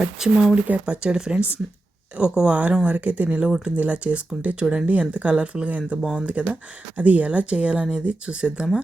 పచ్చి మామిడికాయ పచ్చడి ఫ్రెండ్స్ ఒక వారం వరకైతే నిలవ ఉంటుంది. ఇలా చేసుకుంటే చూడండి ఎంత కలర్ఫుల్గా ఎంత బాగుంది కదా. అది ఎలా చేయాలనేది చూసేద్దామా?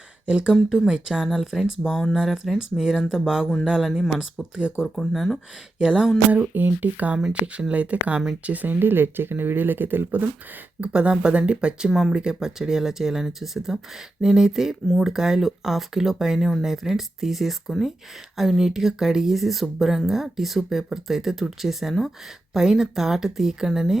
Welcome to my channel friends. బాగున్నారా ఫ్రెండ్స్? మీరంతా బాగుండాలని మనస్ఫూర్తిగా కోరుకుంటున్నాను. ఎలా ఉన్నారు? ఏంటి? కామెంట్ సెక్షన్లో అయితే కామెంట్ చేసేయండి. లేట్ చేయకుండా వీడియోలోకి వెళ్ళిపోదాం. ఇంక పదాం పదండి. పచ్చి మామిడికాయ పచ్చడి ఎలా చేయాలని చూసేద్దాం. నేనైతే మూడు కాయలు హాఫ్ కిలో పైనే ఉన్నాయి ఫ్రెండ్స్. తీసేసుకొని అవి నీట్గా కడిగేసి శుభ్రంగా టిష్యూ పేపర్తో అయితే తుడిచేసాను పైన తాట తీయకుండానే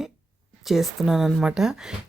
చేస్తున్నాను అనమాట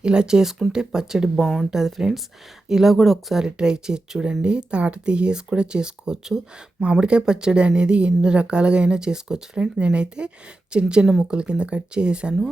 ఇలా చేసుకుంటే పచ్చడి బాగుంటుంది ఫ్రెండ్స్. ఇలా కూడా ఒకసారి ట్రై చేసి చూడండి. తాట తీసేసి కూడా చేసుకోవచ్చు. మామిడికాయ పచ్చడి అనేది ఎన్ని రకాలుగా అయినా చేసుకోవచ్చు ఫ్రెండ్స్. నేనైతే చిన్న చిన్న ముక్కల కింద కట్ చేశాను.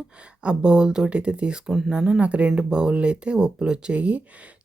ఆ బౌల్తో అయితే తీసుకుంటున్నాను. నాకు రెండు బౌళ్ళు అయితే ఒప్పులు వచ్చాయి.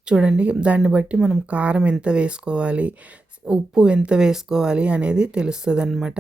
చూడండి దాన్ని బట్టి మనం కారం ఎంత వేసుకోవాలి ఉప్పు ఎంత వేసుకోవాలి అనేది తెలుస్తుంది అనమాట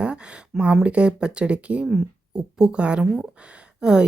మామిడికాయ పచ్చడికి ఉప్పు కారము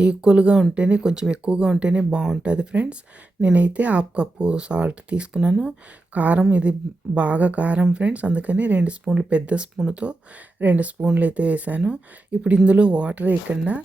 ఈక్వల్గా ఉంటేనే కొంచెం ఎక్కువగా ఉంటేనే బాగుంటుంది ఫ్రెండ్స్ నేనైతే హాఫ్ కప్పు సాల్ట్ తీసుకున్నాను. కారం ఇది బాగా కారం ఫ్రెండ్స్ అందుకని రెండు స్పూన్లు పెద్ద స్పూన్తో రెండు స్పూన్లు అయితే వేసాను. ఇప్పుడు ఇందులో వాటర్ వేయకుండా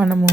మనము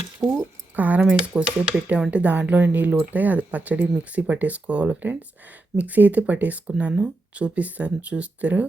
ఉప్పు కారం వేసుకొస్తే పెట్టామంటే దాంట్లోనే నీళ్ళు ఉడతాయి అది పచ్చడి మిక్సీ పట్టేసుకోవాలి ఫ్రెండ్స్ మిక్సీ అయితే పట్టేసుకున్నాను. చూపిస్తాను చూస్తారు.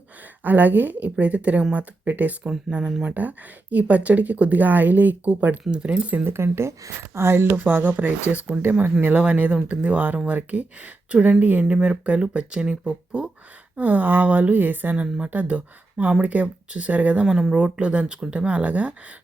అలాగే ఇప్పుడైతే తిరగమాతకు పెట్టేసుకుంటున్నాను అనమాట ఈ పచ్చడికి కొద్దిగా ఆయిల్ ఎక్కువ పడుతుంది ఫ్రెండ్స్. ఎందుకంటే ఆయిల్లో బాగా ఫ్రై చేసుకుంటే మనకు నిలవ అనేది ఉంటుంది వారం వరకు. చూడండి ఎండుమిరపకాయలు పప్పు ఆవాలు వేసాను అనమాట దో మామిడికాయ చూసారు కదా మనం రోట్లో దంచుకుంటామే అలాగా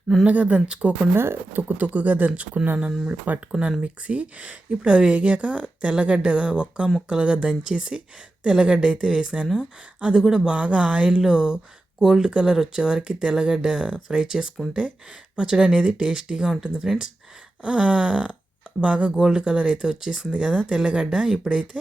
నున్నగా దంచుకోకుండా తొక్కు తొక్కుగా దంచుకున్నాను అనమాట పట్టుకున్నాను మిక్సీ. ఇప్పుడు అవి వేగాక తెల్లగడ్డ ఒక్క ముక్కలుగా దంచేసి తెల్లగడ్డ అయితే వేసాను. అది కూడా బాగా ఆయిల్లో గోల్డ్ కలర్ వచ్చే వరకు తెల్లగడ్డ ఫ్రై చేసుకుంటే పచ్చడి అనేది టేస్టీగా ఉంటుంది ఫ్రెండ్స్. బాగా గోల్డ్ కలర్ అయితే వచ్చేసింది కదా తెల్లగడ్డ. ఇప్పుడైతే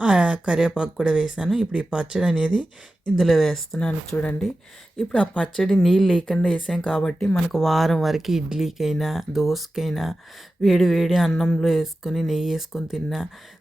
ఆ కరివేపాకు కూడా వేసాను. ఇప్పుడు ఈ పచ్చడి అనేది ఇందులో వేస్తున్నాను చూడండి. ఇప్పుడు ఆ పచ్చడి నీళ్ళు లేకుండా వేసాం కాబట్టి మనకు వారం వరకు ఇడ్లీకైనా దోసకైనా వేడి వేడి అన్నంలో వేసుకొని నెయ్యి వేసుకొని తిన్నా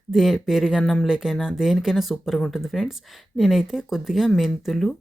దే పెరుగన్నంలోకైనా దేనికైనా సూపర్గా ఉంటుంది ఫ్రెండ్స్. నేనైతే కొద్దిగా మెంతులు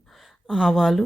ఆవాలు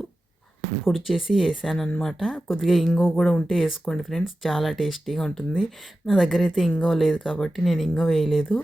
పొడి చేసి వేసాను అనమాట కొద్దిగా ఇంగో కూడా ఉంటే వేసుకోండి ఫ్రెండ్స్. చాలా టేస్టీగా ఉంటుంది. నా దగ్గర అయితే ఇంగో లేదు కాబట్టి నేను ఇంగో వేయలేదు.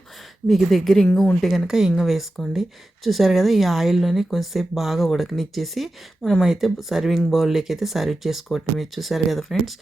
మీకు దగ్గర ఇంగో ఉంటే కనుక ఇంగో వేసుకోండి. చూసారు కదా ఈ ఆయిల్లోనే కొంచెంసేపు బాగా ఉడకనిచ్చేసి మనమైతే సర్వింగ్ బౌల్లోకి అయితే సర్వ్ చేసుకోవటమే. చూసారు కదా ఫ్రెండ్స్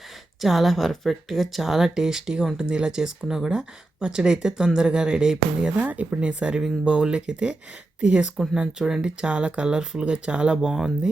చాలా పర్ఫెక్ట్గా చాలా టేస్టీగా ఉంటుంది ఇలా చేసుకున్నా కూడా. పచ్చడి అయితే తొందరగా రెడీ అయిపోయింది కదా. ఇప్పుడు నేను సర్వింగ్ బౌల్లోకి అయితే తీసేసుకుంటున్నాను చూడండి. చాలా కలర్ఫుల్గా చాలా బాగుంది.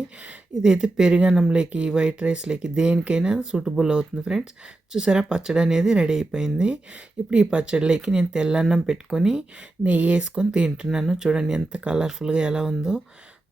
ఇదైతే పెరుగన్నంలోకి వైట్ రైస్లోకి దేనికైనా సూటబుల్ అవుతుంది ఫ్రెండ్స్. చూసారా? పచ్చడి అనేది రెడీ అయిపోయింది. ఇప్పుడు ఈ పచ్చడిలోకి నేను తెల్లన్నం పెట్టుకొని నెయ్యి వేసుకొని తింటున్నాను. చూడండి ఎంత కలర్ఫుల్గా ఎలా ఉందో.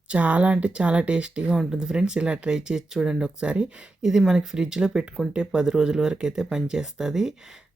చాలా అంటే చాలా టేస్టీగా ఉంటుంది ఫ్రెండ్స్. ఇలా ట్రై చేసి చూడండి ఒకసారి. ఇది మనకి ఫ్రిడ్జ్లో పెట్టుకుంటే పది రోజుల వరకు అయితే పనిచేస్తుంది.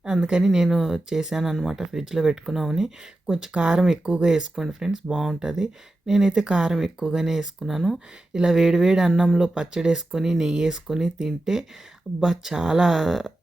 అందుకని నేను చేశాను అనమాట ఫ్రిడ్జ్లో పెట్టుకున్నామని. కొంచెం కారం ఎక్కువగా వేసుకోండి ఫ్రెండ్స్ బాగుంటుంది. నేనైతే కారం ఎక్కువగానే వేసుకున్నాను. ఇలా వేడివేడి అన్నంలో పచ్చడి వేసుకొని నెయ్యి వేసుకొని తింటే అబ్బా చాలా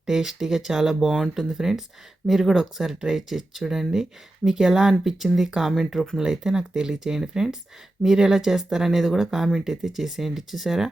టేస్టీగా చాలా బాగుంటుంది ఫ్రెండ్స్. మీరు కూడా ఒకసారి ట్రై చేసి చూడండి. మీకు ఎలా అనిపించింది కామెంట్ రూపంలో అయితే నాకు తెలియచేయండి ఫ్రెండ్స్. మీరు ఎలా చేస్తారనేది కూడా కామెంట్ అయితే చేసేయండి. చూసారా?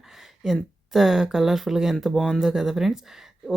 ఎంత కలర్ఫుల్గా ఎంత బాగుందో కదా friends.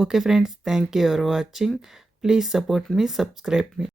Okay friends thank you for watching. Please support me subscribe me.